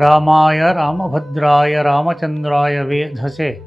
रामाय रामभद्राय रामचन्द्राय वेधसे।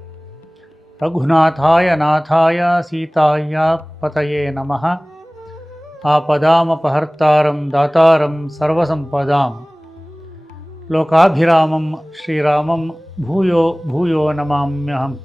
रघुनाथाय नाथाय सीताय पतये नमः। आपदामपहर्तारं दातारं सर्वसम्पदां लोकाभिरामं श्रीरामं भूयो भूयो नमाम्यहम्।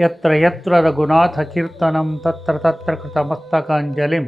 यत्र यत्र रघुनाथकीर्तनं तत्र तत्र कृतमस्तकाञ्जलिं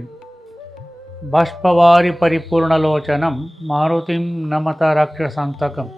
బాష్పవారి పరిపూర్ణలోచనం మారుతిం నమత రాక్షసాంతకం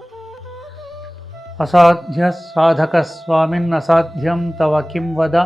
అసాధ్య సాధక స్వామిన్ అసాధ్యం తవ కిం వద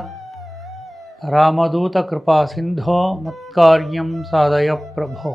రామదూత కృపా సింధో మత్కార్యం సాధయ ప్రభో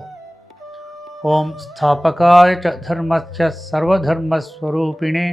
ఓం స్థాపకాయ చ ధర్మస్య సర్వధర్మస్వరూపిణే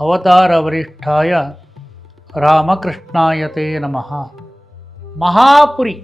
అవతారవరిష్టాయ రామకృష్ణాయ తే నమ మహాపురి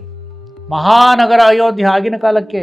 ಮಹಾನಗರ ಅಯೋಧ್ಯೆ ಆಗಿನ ಕಾಲಕ್ಕೆ,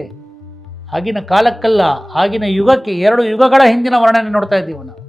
ಆಗಿನ ಕಾಲಕ್ಕಲ್ಲ, ಆಗಿನ ಯುಗಕ್ಕೆ, ಎರಡು ಯುಗಗಳ ಹಿಂದಿನ ವರ್ಣನೆ ನೋಡ್ತಾ ಇದ್ದೀವಿ ನಾವು.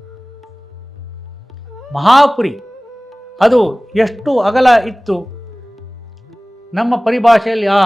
ಮಹಾಪುರಿ, ಅದು ಎಷ್ಟು ಅಗಲ ಇತ್ತು. ನಮ್ಮ ಪರಿಭಾಷೆಯಲ್ಲಿ ಆ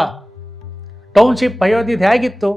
ಟೌನ್ಶಿಪ್ ಅಯೋಧ್ಯೆ ಹೇಗಿತ್ತು?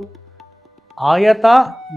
ಆಯತ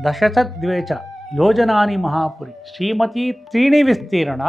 ದಶತ ದ್ವೇಚ ಯೋಜನಾನಿ ಮಹಾಪುರಿ, ಶ್ರೀಮತಿ ತ್ರೀಣಿ ವಿಸ್ತೀರ್ಣ.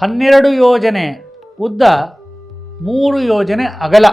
ಹನ್ನೆರಡು ಯೋಜನೆ ಉದ್ದ ಮೂರು ಯೋಜನೆ ಅಗಲ.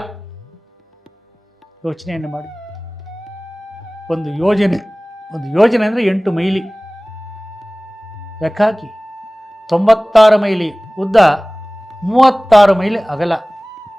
ಯೋಚನೆಯನ್ನು ಮಾಡಿ. ಒಂದು ಯೋಜನೆ. ಒಂದು ಯೋಜನೆ ಅಂದರೆ ಎಂಟು ಮೈಲಿ. ಲೆಕ್ಕ ಹಾಕಿ ತೊಂಬತ್ತಾರು ಮೈಲಿ ಉದ್ದ ಮೂವತ್ತಾರು ಮೈಲಿ ಅಗಲ.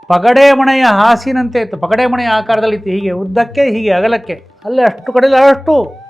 ಪಗಡೆ ಮಣೆಯ ಹಾಸಿನಂತೆ ಇತ್ತು. ಪಗಡೆ ಮಣೆಯ ಆಕಾರದಲ್ಲಿ ಇತ್ತು. ಹೀಗೆ ಉದ್ದಕ್ಕೆ, ಹೀಗೆ ಅಗಲಕ್ಕೆ. ಅಲ್ಲೇ ಅಷ್ಟು ಕಡೆಯಲ್ಲಿ ಅಷ್ಟು.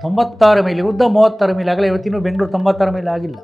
ತೊಂಬತ್ತಾರು ಮೈಲಿ ಉದ್ದ ಮೂವತ್ತಾರು ಮೈಲಿ ಅಗಲ. ಇವತ್ತಿನೂ ಬೆಂಗಳೂರು ತೊಂಬತ್ತಾರು ಮೈಲಿ ಆಗಿಲ್ಲ.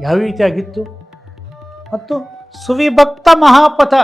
ಯಾವ ರೀತಿಯಾಗಿತ್ತು? ಮತ್ತು ಸುವಿಭಕ್ತ ಮಹಾಪಥ.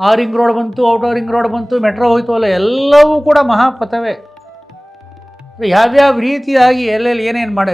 ಆ ರಿಂಗ್ ರೋಡ್ ಬಂತು ಔಟರ್ ರಿಂಗ್ ರೋಡ್ ಬಂತು, ಮೆಟ್ರೋ ಹೋಯ್ತು ಅಲ್ಲ, ಎಲ್ಲವೂ ಕೂಡ ಮಹಾಪಥವೇ. ಯಾವ್ಯಾವ ರೀತಿಯಾಗಿ ಎಲ್ಲೆಲ್ಲಿ ಏನೇನು ಮಾಡ,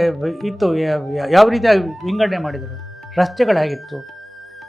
ಇತ್ತು, ಯಾವ- ಯಾವ ರೀತಿಯಾಗಿ ವಿಂಗಡಣೆ ಮಾಡಿದರು? ರಸ್ತೆಗಳಾಗಿತ್ತು,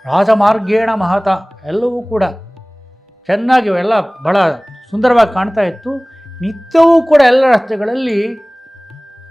ರಾಜಮಾರ್ಗೇಣ ಮಹತ, ಎಲ್ಲವೂ ಕೂಡ ಚೆನ್ನಾಗಿ ಎಲ್ಲ ಬಹಳ ಸುಂದರವಾಗಿ ಕಾಣ್ತಾ ಇತ್ತು. ನಿತ್ಯವೂ ಕೂಡ ಎಲ್ಲ ರಸ್ತೆಗಳಲ್ಲಿ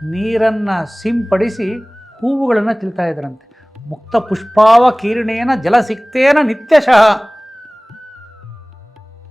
ನೀರನ್ನು ಸಿಂಪಡಿಸಿ ಹೂವುಗಳನ್ನು ತಿಳ್ತಾ ಇದ್ರಂತೆ ಮುಕ್ತ ಪುಷ್ಪಾವ ಕೀರ್ಣೇನ ಜಲ ಸಿಕ್ತೇನ ನಿತ್ಯಶಃ.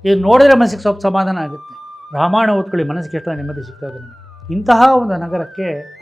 ಇದು ನೋಡಿದ್ರೆ ಮನಸ್ಸಿಗೆ ಸ್ವಲ್ಪ ಸಮಾಧಾನ ಆಗುತ್ತೆ. ರಾಮಾಯಣ ಓದ್ಕೊಳ್ಳಿ, ಮನಸ್ಸಿಗೆ ಎಷ್ಟೋ ನೆಮ್ಮದಿ ಸಿಗ್ತದೆ ನಿಮಗೆ. ಇಂತಹ ಒಂದು ನಗರಕ್ಕೆ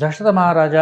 ದಶರಥ ಮಹಾರಾಜ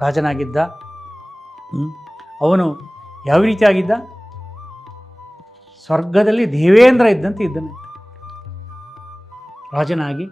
ರಾಜನಾಗಿದ್ದ. ಅವನು ಯಾವ ರೀತಿಯಾಗಿದ್ದ ಸ್ವರ್ಗದಲ್ಲಿ ದೇವೇಂದ್ರ ಇದ್ದಂತೆ ಇದ್ದನು. ರಾಜನಾಗಿ.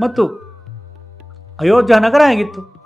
ಮತ್ತು ಅಯೋಧ್ಯ ನಗರ ಆಗಿತ್ತು.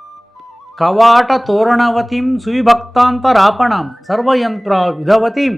ಕವಾಟ ತೋರಣವತಿಂ ಸುವಿಭಕ್ತಾಂತ ರಾಪಣಾಂ ಸರ್ವಯಂತ್ರ ವಿಧವತಿಂ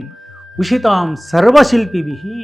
ಉಷಿತಾಂ ಸರ್ವಶಿಲ್ಪಿಭಿ.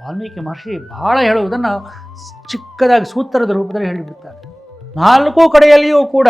ವಾಲ್ಮೀಕಿ ಮಹರ್ಷಿ ಬಹಳ ಹೇಳುವುದನ್ನು ಚಿಕ್ಕದಾಗಿ ಸೂತ್ರದ ರೂಪದಲ್ಲಿ ಹೇಳಿಬಿಡ್ತಾರೆ. ನಾಲ್ಕು ಕಡೆಯಲ್ಲಿಯೂ ಕೂಡ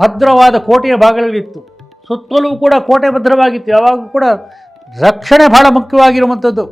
ಭದ್ರವಾದ ಕೋಟೆಯ ಭಾಗಗಳಿತ್ತು ಸುತ್ತಲೂ ಕೂಡ ಕೋಟೆ ಭದ್ರವಾಗಿತ್ತು. ಯಾವಾಗೂ ಕೂಡ ರಕ್ಷಣೆ ಬಹಳ ಮುಖ್ಯವಾಗಿರುವಂಥದ್ದು.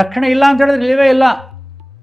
ರಕ್ಷಣೆ ಇಲ್ಲ ಅಂತ ಹೇಳಿದ್ರೆ ಇಲ್ಲವೇ ಇಲ್ಲ.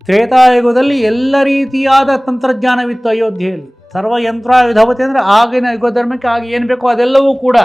ತ್ರೇತಾಯುಗದಲ್ಲಿ ಎಲ್ಲ ರೀತಿಯಾದ ತಂತ್ರಜ್ಞಾನವಿತ್ತು ಅಯೋಧ್ಯೆಯಲ್ಲಿ. ಸರ್ವಯಂತ್ರ ವಿಧವತೆ ಅಂದರೆ ಆಗಿನ ಯುಗ ಧರ್ಮಕ್ಕೆ ಆಗ ಏನು ಬೇಕೋ ಅದೆಲ್ಲವೂ ಕೂಡ.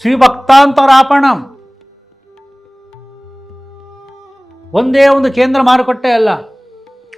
ಶ್ರೀಭಕ್ತಾಂತರಾಪಣ. ಒಂದೇ ಒಂದು ಕೇಂದ್ರ ಮಾರುಕಟ್ಟೆ ಅಲ್ಲ.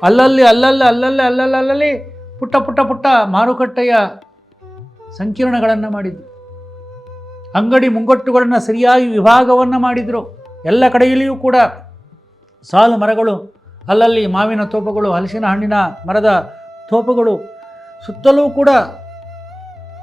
ಅಲ್ಲಲ್ಲಿ ಅಲ್ಲಲ್ಲಿ ಅಲ್ಲಲ್ಲಿ ಅಲ್ಲಲ್ಲಿ ಅಲ್ಲಲ್ಲಿ ಪುಟ್ಟ ಪುಟ್ಟ ಪುಟ್ಟ ಮಾರುಕಟ್ಟೆಯ ಸಂಕೀರ್ಣಗಳನ್ನು ಮಾಡಿದ್ರು. ಅಂಗಡಿ ಮುಂಗಟ್ಟುಗಳನ್ನು ಸರಿಯಾಗಿ ವಿಭಾಗವನ್ನು ಮಾಡಿದರು. ಎಲ್ಲ ಕಡೆಯಲ್ಲಿಯೂ ಕೂಡ. ಸಾಲು ಮರಗಳು, ಅಲ್ಲಲ್ಲಿ ಮಾವಿನ ತೋಪಗಳು, ಹಲಸಿನ ಹಣ್ಣಿನ ಮರದ ತೋಪಗಳು, ಸುತ್ತಲೂ ಕೂಡ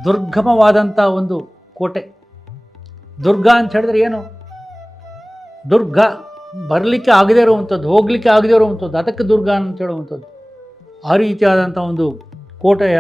ದುರ್ಗಮವಾದಂಥ ಒಂದು ಕೋಟೆ. ದುರ್ಗ ಅಂತ ಹೇಳಿದ್ರೆ ಏನು? ದುರ್ಗ ಬರಲಿಕ್ಕೆ ಆಗದೇ ಇರುವಂಥದ್ದು, ಹೋಗಲಿಕ್ಕೆ ಆಗದೇ ಇರುವಂಥದ್ದು, ಅದಕ್ಕೆ ದುರ್ಗ ಅಂತ ಹೇಳುವಂಥದ್ದು. ಆ ರೀತಿಯಾದಂಥ ಒಂದು ಕೋಟೆಯ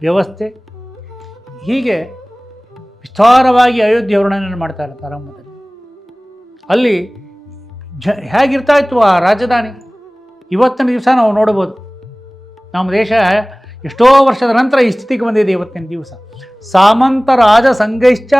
ವ್ಯವಸ್ಥೆ. ಹೀಗೆ ವಿಸ್ತಾರವಾಗಿ ಅಯೋಧ್ಯೆ ವರ್ಣನೆಯನ್ನು ಮಾಡ್ತಾ ಇರ್ತಾರೆ ಅಲ್ಲಿ ಜ ಹೇಗಿರ್ತಾ ಇತ್ತು ಆ ರಾಜಧಾನಿ? ಇವತ್ತಿನ ದಿವಸ ನಾವು ನೋಡ್ಬೋದು. ನಮ್ಮ ದೇಶ ಎಷ್ಟೋ ವರ್ಷದ ನಂತರ ಈ ಸ್ಥಿತಿಗೆ ಬಂದಿದೆ ಇವತ್ತಿನ ದಿವಸ. ಸಾಮಂತ ರಾಜ ಸಂಘೈಶ್ಚ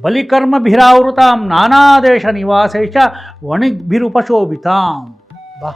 ಬಲಿಕರ್ಮಭಿರಾವೃತಾಂ ನಾನಾ ದೇಶ ನಿವಾಸೈಶ್ಚ ವಣಿಗ್ಭಿರುಪಶೋಭಿತಾಂ. ಬಾ.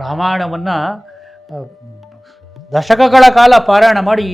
ರಾಮಾಯಣವನ್ನು ದಶಕಗಳ ಕಾಲ ಪಾರಾಯಣ ಮಾಡಿ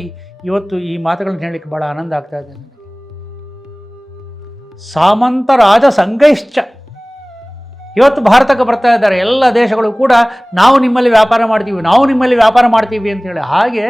ಇವತ್ತು ಈ ಮಾತುಗಳನ್ನು ಹೇಳಲಿಕ್ಕೆ ಭಾಳ ಆನಂದ ಆಗ್ತಾ ಇದೆ ಸಾಮಂತ ರಾಜ ಸಂಘೈಶ್ಚ ಇವತ್ತು ಭಾರತಕ್ಕೆ ಬರ್ತಾ ಇದ್ದಾರೆ ಎಲ್ಲ ದೇಶಗಳು ಕೂಡ ನಾವು ನಿಮ್ಮಲ್ಲಿ ವ್ಯಾಪಾರ ಮಾಡ್ತೀವಿ, ನಾವು ನಿಮ್ಮಲ್ಲಿ ವ್ಯಾಪಾರ ಮಾಡ್ತೀವಿ ಅಂತೇಳಿ ಹಾಗೆ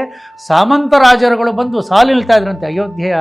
ಸಾಮಂತ ರಾಜರುಗಳು ಬಂದು ಸಾಲು ನಿಲ್ತಾ ಇದ್ರಂತೆ. ಅಯೋಧ್ಯೆಯ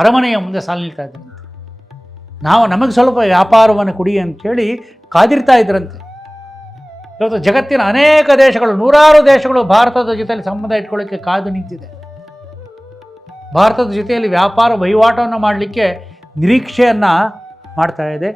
ಅರಮನೆಯ ಮುಂದೆ ಸಾಲು ನಿಲ್ತಾ ಇದ್ರಂತೆ. ನಾವು ನಮಗೆ ಸ್ವಲ್ಪ ವ್ಯಾಪಾರವನ್ನು ಕೊಡಿ ಅಂತೇಳಿ ಕಾದಿರ್ತಾ ಇದ್ರಂತೆ. ಇವತ್ತು ಜಗತ್ತಿನ ಅನೇಕ ದೇಶಗಳು, ನೂರಾರು ದೇಶಗಳು ಭಾರತದ ಜೊತೆಯಲ್ಲಿ ಸಂಬಂಧ ಇಟ್ಕೊಳ್ಳೋಕ್ಕೆ ಕಾದು ನಿಂತಿದೆ. ಭಾರತದ ಜೊತೆಯಲ್ಲಿ ವ್ಯಾಪಾರ ವಹಿವಾಟವನ್ನು ಮಾಡಲಿಕ್ಕೆ ನಿರೀಕ್ಷೆಯನ್ನು ಮಾಡ್ತಾ ಇದೆ.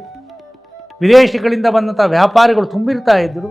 ವಿದೇಶಿಗಳಿಂದ ಬಂದಂಥ ವ್ಯಾಪಾರಿಗಳು ತುಂಬಿರ್ತಾ ಇದ್ದರು.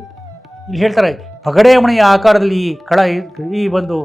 ಇಲ್ಲಿ ಹೇಳ್ತಾರೆ ಪಗಡೆಮಣಿಯ ಆಕಾರದಲ್ಲಿ ಈ ಕಳ ಈ ಒಂದು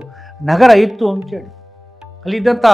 ನಗರ ಇತ್ತು ಅಂತೇಳಿ ಅಲ್ಲಿ ಇದ್ದಂಥ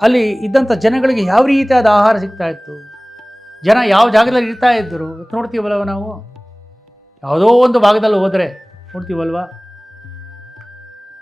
ಅಲ್ಲಿ ಇದ್ದಂಥ ಜನಗಳಿಗೆ ಯಾವ ರೀತಿಯಾದ ಆಹಾರ ಸಿಗ್ತಾ ಇತ್ತು? ಜನ ಯಾವ ಜಾಗದಲ್ಲಿ ಇರ್ತಾ ಇದ್ದರು? ನೋಡ್ತೀವಲ್ವ ನಾವು? ಯಾವುದೋ ಒಂದು ಭಾಗದಲ್ಲಿ ಹೋದರೆ ನೋಡ್ತೀವಲ್ವ?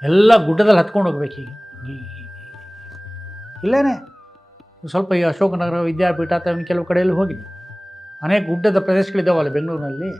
ಎಲ್ಲ ಗುಡ್ಡದಲ್ಲಿ ಹತ್ಕೊಂಡು ಹೋಗ್ಬೇಕು ಈಗ. ಇಲ್ಲೇನೆ? ಸ್ವಲ್ಪ ಈ ಅಶೋಕನಗರ ವಿದ್ಯಾಪೀಠ ಅಥವಾ ಕೆಲವು ಕಡೆಯಲ್ಲಿ ಹೋಗಿ ಅನೇಕ ಗುಡ್ಡದ ಪ್ರದೇಶಗಳಿದ್ದಾವಲ್ಲ ಬೆಂಗಳೂರಿನಲ್ಲಿ?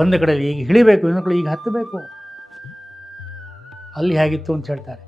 ಒಂದು ಕಡೆಯಲ್ಲಿ ಈಗ ಇಳಿಬೇಕು, ಇನ್ನೊಂದು ಕಡೆ ಈಗ ಹತ್ತಬೇಕು. ಅಲ್ಲಿ ಹೇಗಿತ್ತು ಅಂತ ಹೇಳ್ತಾರೆ.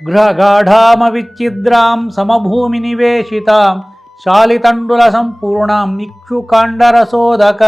ಗೃಹ ಗಾಢಾಮ ವಿಚ್ಛಿದ್ರಾಂ ಸಮಭೂಮಿ ನಿವೇಶಿತಾಂ ಶಾಲಿತಂಡುಲ ಸಂಪೂರ್ಣಾಂ ಕಾಂಡರ ಕಾಂಡರಸೋದಕ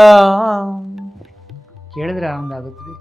ಕೇಳಿದ್ರೆ ಆನಂದ ಆಗುತ್ತೆ. ರೀ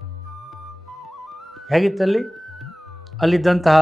ಹೇಗಿತ್ತಲ್ಲಿ ಅಲ್ಲಿದ್ದಂತಹ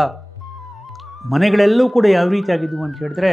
ಮನೆಗಳೆಲ್ಲೂ ಕೂಡ ಯಾವ ರೀತಿ ಆಗಿದ್ವು ಅಂತ ಹೇಳಿದ್ರೆ,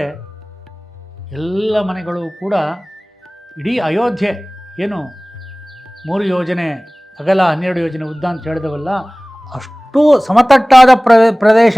ಎಲ್ಲ ಮನೆಗಳು ಕೂಡ ಇಡೀ ಅಯೋಧ್ಯೆ ಏನು ಮೂರು ಯೋಜನೆ, ಅಗಲ ಹನ್ನೆರಡು ಯೋಜನೆ ಉದ್ದ ಅಂತ ಹೇಳಿದವಲ್ಲ, ಅಷ್ಟು ಸಮತಟ್ಟಾದ ಪ್ರ, ಪ್ರದೇಶ.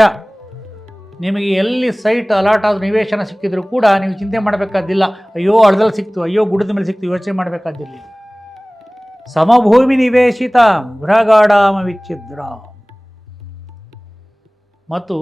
ನಿಮಗೆ ಎಲ್ಲಿ ಸೈಟ್ ಅಲಾಟ್ ಆದ ನಿವೇಶನ ಸಿಕ್ಕಿದ್ರು ಕೂಡ ನೀವು ಚಿಂತೆ ಮಾಡಬೇಕಾದಿಲ್ಲ ಅಯ್ಯೋ, ಅಳದಲ್ಲಿ ಸಿಕ್ತು, ಅಯ್ಯೋ, ಗುಡ್ಡದ ಮೇಲೆ ಸಿಕ್ತು, ಯೋಚನೆ ಮಾಡಬೇಕಾದಿಲ್ಲ ಸಮಭೂಮಿ ನಿವೇಶಿತ ಗೃಹಗಾಡಾಮ ವಿಚ್ಛಿದ್ರ. ಮತ್ತು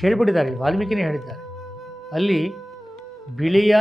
ಹೇಳಿಬಿಟ್ಟಿದ್ದಾರೆ, ವಾಲ್ಮೀಕಿನೇ ಹೇಳಿದ್ದಾರೆ. ಅಲ್ಲಿ ಬಿಳಿಯ,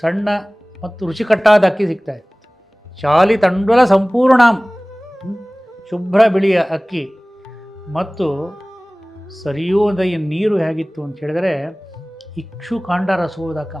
ಸಣ್ಣ ಮತ್ತು ರುಚಿಕಟ್ಟಾದ ಅಕ್ಕಿ ಸಿಗ್ತಾ ಇತ್ತು ಶಾಲಿ ತಂಡುಲ ಸಂಪೂರ್ಣ ಶುಭ್ರ ಬಿಳಿಯ ಅಕ್ಕಿ ಮತ್ತು ಸರಿಯೋದ ನೀರು ಹೇಗಿತ್ತು ಅಂತ ಹೇಳಿದರೆ ಇಕ್ಷು ಕಾಂಡ ರಸೋದಕ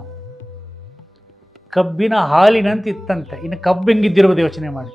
ಕಬ್ಬಿನ ಹಾಲಿನಂತಿತ್ತಂತೆ. ಇನ್ನು ಕಬ್ಬು ಯೋಚನೆ ಮಾಡಿ.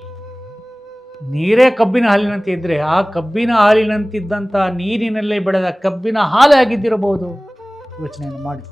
ನೀರೇ ಕಬ್ಬಿನ ಹಾಲಿನಂತೆ ಇದ್ದರೆ ಆ ಕಬ್ಬಿನ ಹಾಲಿನಂತಿದ್ದಂಥ ನೀರಿನಲ್ಲೇ ಬೆಳೆದ ಕಬ್ಬಿನ ಹಾಲು ಆಗಿದ್ದಿರಬಹುದು ಯೋಚನೆಯನ್ನು ಮಾಡಿ.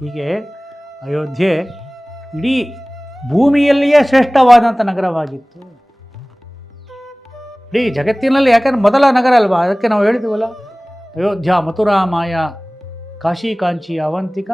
ಹೀಗೆ ಅಯೋಧ್ಯೆ ಇಡೀ ಭೂಮಿಯಲ್ಲಿಯೇ ಶ್ರೇಷ್ಠವಾದಂಥ ನಗರವಾಗಿತ್ತು. ಇಡೀ ಜಗತ್ತಿನಲ್ಲಿ ಯಾಕಂದ್ರೆ ಮೊದಲ ನಗರ ಅಲ್ವಾ? ಅದಕ್ಕೆ ನಾವು ಹೇಳಿದ್ವಲ್ಲ, ಅಯೋಧ್ಯ, ಮಥುರಾಮಾಯ ಕಾಶಿ ಕಾಂಚಿ ಅವಂತಿಕ,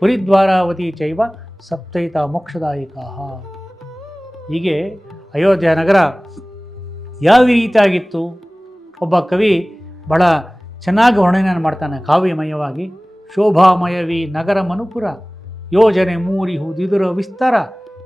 ಪುರಿದ್ವಾರಾವತಿ ಚೈವ ಸಪ್ತೈತ ಮೋಕ್ಷದಾಯಿಕ ಹೀಗೆ ಅಯೋಧ್ಯ ನಗರ ಯಾವ ರೀತಿಯಾಗಿತ್ತು? ಒಬ್ಬ ಕವಿ ಬಹಳ ಚೆನ್ನಾಗಿ ವರ್ಣನೆಯನ್ನು ಮಾಡ್ತಾನೆ, ಕಾವ್ಯಮಯವಾಗಿ, ಶೋಭಾಮಯವಿ ನಗರ ಮನುಪುರ. ಯೋಜನೆ ಮೂರಿ ಹುದಿದುರ ವಿಸ್ತಾರ,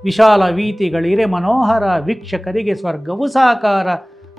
ವಿಶಾಲ ವೀತಿಗಳಿರೆ ಮನೋಹರ ವೀಕ್ಷಕರಿಗೆ ಸ್ವರ್ಗವು ಸಾಕಾರ,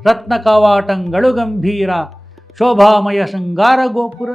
ರತ್ನ ಕವಾಟಂಗಳು ಗಂಭೀರ, ಶೋಭಾಮಯ ಶೃಂಗಾರ ಗೋಪುರ,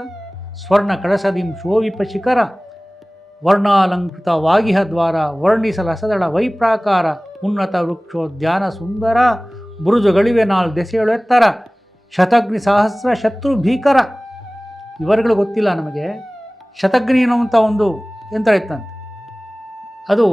ಸ್ವರ್ಣ ಕಳಸದಿಂ ಶೋವಿಪ ಶಿಖರ ವರ್ಣಾಲಂಕೃತವಾಗಿಹ ದ್ವಾರ ವರ್ಣಿಸಲಸದಳ ವೈಪ್ರಾಕಾರ, ಉನ್ನತ ವೃಕ್ಷೋದ್ಯಾನ ಸುಂದರ, ಬುರುಜುಗಳಿವೆ ನಾಲ್ ದೆಸೆಗಳು ಎತ್ತರ, ಶತಗ್ನಿ ಸಹಸ್ರ ಶತ್ರು ಭೀಕರ. ಇವರುಗಳು ಗೊತ್ತಿಲ್ಲ ನಮಗೆ. ಶತಗ್ನಿ ಅನ್ನುವಂಥ ಒಂದು ಯಂತ್ರ ಇತ್ತಂತೆ? ಅದು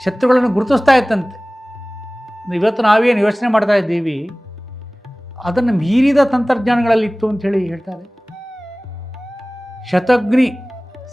ಶತ್ರುಗಳನ್ನು ಗುರುತಿಸ್ತಾ ಇತ್ತಂತೆ. ಇವತ್ತು ನಾವೇನು ಯೋಚನೆ ಮಾಡ್ತಾ ಇದ್ದೀವಿ, ಅದನ್ನು ಮೀರಿದ ತಂತ್ರಜ್ಞಾನಗಳಲ್ಲಿ ಇತ್ತು ಅಂಥೇಳಿ ಹೇಳ್ತಾರೆ. ಶತಗ್ನಿ,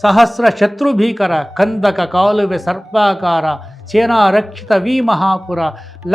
ಸಹಸ್ರ ಶತ್ರು ಭೀಕರ, ಕಂದಕ, ಕಾಲುವೆ ಸರ್ಪಾಕಾರ ಸೇನಾ ರಕ್ಷಿತ ವಿ ಮಹಾಪುರ,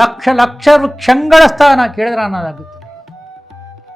ಲಕ್ಷ ಲಕ್ಷ ವೃಕ್ಷಗಳ ಸ್ಥಾನ ಕೇಳಿದ್ರೆ ಅನ್ನೋದಾಗುತ್ತೆ.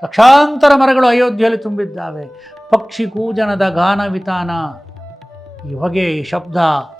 ಲಕ್ಷಾಂತರ ಮರಗಳು ಅಯೋಧ್ಯೆಯಲ್ಲಿ ತುಂಬಿದ್ದಾವೆ. ಪಕ್ಷಿ ಕೂಜನದ ಗಾನ ವಿತಾನ ಈ ಹೊಗೆ, ಈ ಶಬ್ದ,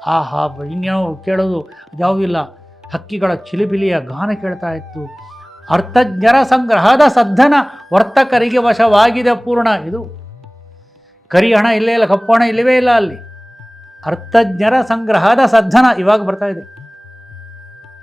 ಆಹಾ ಇನ್ನೇನೋ ಕೇಳೋದು ಯಾವುದಿಲ್ಲ ಹಕ್ಕಿಗಳ ಚಿಲಿಬಿಲಿಯ ಗಾನ ಕೇಳ್ತಾ ಇತ್ತು. ಅರ್ಥಜ್ಞರ ಸಂಗ್ರಹದ ಸದ್ಧನ ವರ್ತಕರಿಗೆ ವಶವಾಗಿದೆ ಪೂರ್ಣ ಇದು. ಕರಿ ಹಣ ಇಲ್ಲೇ ಇಲ್ಲ, ಕಪ್ಪು ಹಣ ಇಲ್ಲವೇ ಇಲ್ಲ ಅಲ್ಲಿ. ಅರ್ಥಜ್ಞರ ಸಂಗ್ರಹದ ಸದ್ಧನ ಇವಾಗ ಬರ್ತಾ ಇದೆ.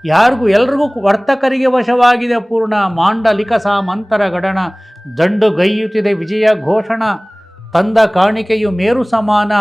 ಯಾರಿಗೂ ಎಲ್ರಿಗೂ ವರ್ತಕರಿಗೆ ವಶವಾಗಿದೆ ಪೂರ್ಣ. ಮಾಂಡಲಿಕ ಸಾಮಂತರ ಗಡಣ ದಂಡು ಗೈಯುತ್ತಿದೆ ವಿಜಯ ಘೋಷಣ. ತಂದ ಕಾಣಿಕೆಯು ಮೇರು ಸಮಾನ.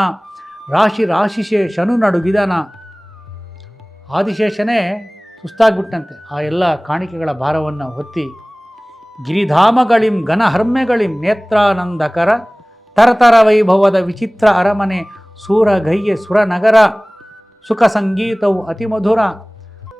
ರಾಶಿ ರಾಶಿಶೇಷನು ನಡುಗಿದನ ಆದಿಶೇಷನೇ ಸುಸ್ತಾಗ್ಬಿಟ್ಟಂತೆ ಆ ಎಲ್ಲ ಕಾಣಿಕೆಗಳ ಭಾರವನ್ನು ಹೊತ್ತಿ ಗಿರಿಧಾಮಗಳಿಂ ಘನಹರ್ಮೆಗಳಿಂ ನೇತ್ರಾನಂದಕರ ತರತರ ವೈಭವದ ವಿಚಿತ್ರ ಅರಮನೆ ಸೂರ ಗೈಯೆ ಸುರನಗರ ಸುಖ ಸಂಗೀತವು ಅತಿ ಮಧುರ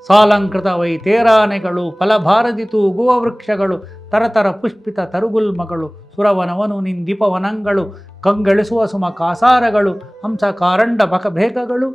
ಸಾಲಂಕೃತ ವೈತೇರಾನೆಗಳು ಫಲಭಾರದಿತು ತೂಗುವ ವೃಕ್ಷಗಳು ತರತರ ಪುಷ್ಪಿತ ತರುಗುಲ್ಮಗಳು ಸುರವನವನು ನಿಂದಿಪವನಂಗಳು ಕಂಗಳಿಸುವ ಸುಮ ಕಾಸಾರಗಳು ಹಂಸ ಕಾರಂಡ ಬಕಬೇಕಗಳು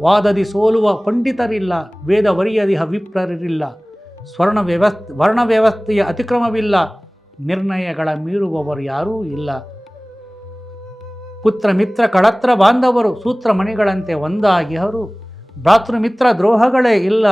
ವಾದದಿ ಸೋಲುವ ಪಂಡಿತರಿಲ್ಲ, ವೇದ ವರಿಯದಿ ವಿಪ್ರರಿಲ್ಲ ಸ್ವರ್ಣ ವ್ಯವಸ್ಥೆ, ವರ್ಣ ವ್ಯವಸ್ಥೆಯ ಅತಿಕ್ರಮವಿಲ್ಲ, ನಿರ್ಣಯಗಳ ಮೀರುವವರು ಯಾರೂ ಇಲ್ಲ. ಪುತ್ರ ಮಿತ್ರ ಕಳತ್ರ ಬಾಂಧವರು ಸೂತ್ರಮಣಿಗಳಂತೆ ಒಂದಾಗಿ ಅವರು ಭ್ರಾತೃ ಮಿತ್ರ ದ್ರೋಹಗಳೇ ಇಲ್ಲ,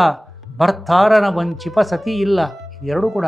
ಭರ್ತಾರನ ವಂಚಿಪ ಸತಿ ಇಲ್ಲ ಇದೆರಡೂ ಕೂಡ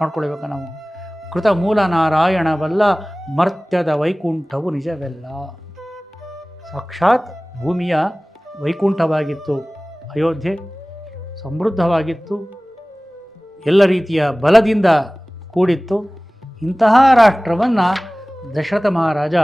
ಮಾಡ್ಕೊಳ್ಬೇಕು ನಾವು. ಕೃತ ಮೂಲ ನಾರಾಯಣವಲ್ಲ, ಮರ್ತ್ಯದ ವೈಕುಂಠವು ನಿಜವೆಲ್ಲ. ಸಾಕ್ಷಾತ್ ಭೂಮಿಯ ವೈಕುಂಠವಾಗಿತ್ತು, ಅಯೋಧ್ಯೆ ಸಮೃದ್ಧವಾಗಿತ್ತು, ಎಲ್ಲ ರೀತಿಯ ಬಲದಿಂದ ಕೂಡಿತ್ತು. ಇಂತಹ ರಾಷ್ಟ್ರವನ್ನು ದಶರಥ ಮಹಾರಾಜ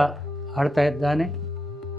ಆಳ್ತಾ ಇದ್ದಾನೆ.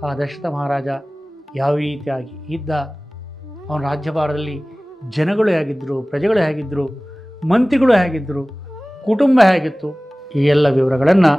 ಆ ದಶರಥ ಮಹಾರಾಜ ಯಾವ ರೀತಿಯಾಗಿ ಇದ್ದ? ಅವನ ರಾಜ್ಯಭಾರದಲ್ಲಿ ಜನಗಳು ಹೇಗಿದ್ದರು ಪ್ರಜೆಗಳು ಹೇಗಿದ್ದರು ಮಂತ್ರಿಗಳು ಹೇಗಿದ್ದರು ಕುಟುಂಬ ಹೇಗಿತ್ತು, ಈ ಎಲ್ಲ ವಿವರಗಳನ್ನು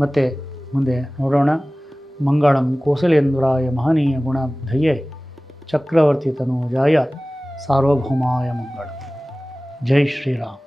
ಮತ್ತೆ ಮುಂದೆ ನೋಡೋಣ. ಮಂಗಳಂ ಕೋಸಲೇಂದ್ರಾಯ ಮಹನೀಯ ಗುಣಧಯ್ಯೆ ಚಕ್ರವರ್ತಿ ತನೋಜಾಯ ಸಾರ್ವಭೌಮಾಯ ಮಂಗಳ. ಜೈ ಶ್ರೀರಾಮ್.